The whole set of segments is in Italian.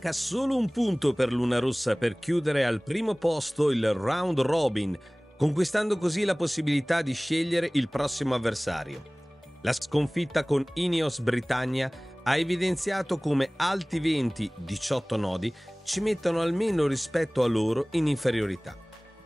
manca solo un punto per Luna Rossa per chiudere al primo posto il round robin, conquistando così la possibilità di scegliere il prossimo avversario. La sconfitta con Ineos Britannia ha evidenziato come alti venti, 18 nodi, ci mettono almeno rispetto a loro in inferiorità.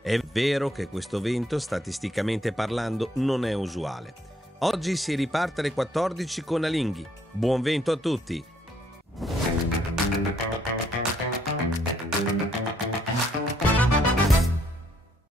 È vero che questo vento, statisticamente parlando, non è usuale. Oggi si riparte alle 14 con Alinghi. Buon vento a tutti!